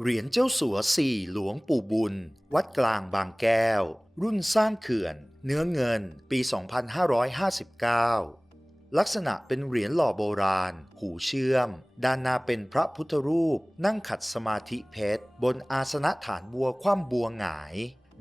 เหรียญเจ้าสัวสี่หลวงปู่บุญ วัดกลางบางแก้ว รุ่นสร้างเขื่อน เนื้อเงิน ปี 2559 ลักษณะเป็นเหรียญหล่อโบราณ หูเชื่อม ด้านหน้าเป็นพระพุทธรูป นั่งขัดสมาธิเพชร บนอาสนะฐานบัวคว่ำบัวหงาย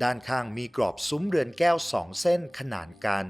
ด้านข้างมีกรอบซุ้มเรือนแก้วสองเส้นขนานกัน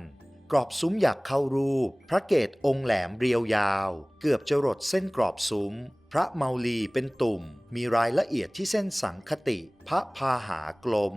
กรอบซุ้มอยากเข้ารูป พระเกศองค์แหลมเรียวยาว เกือบจะรดเส้นกรอบซุ้ม พระเมาลีเป็นตุ่มมีรายละเอียดที่เส้นสังคติพระพาหากลม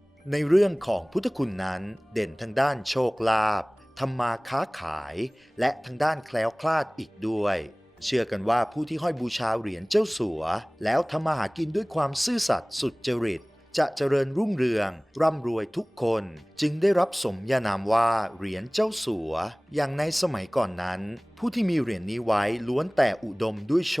ในเรื่องของพุทธคุณนั้นเด่นทางด้านโชคลาภทำมาค้าขาย และทางด้านแคล้วคลาดอีกด้วย เชื่อกันว่าผู้ที่ห้อยบูชาเหรียญเจ้าสัว แล้วทำมาหากินด้วยความซื่อสัตย์สุดจริต จะเจริญรุ่งเรือง ร่ำรวยทุกคน จึงได้รับสมญานามว่าเหรียญเจ้าสัว อย่างในสมัยก่อนนั้น ผู้ที่มีเหรียญนี้ไว้ล้วนแต่อุดมด้วยโช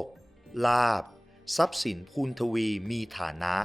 ค ลาบ ทรัพย์สินพูนทวีมีฐานะ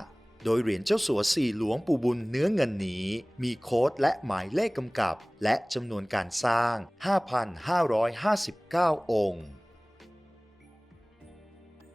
โดยเหรียญเจ้าสัวสี่หลวงปู่บุญเนื้อเงินนี้ มีโค้ดและหมายเลขกำกับ และจำนวนการสร้าง 5,559 องค์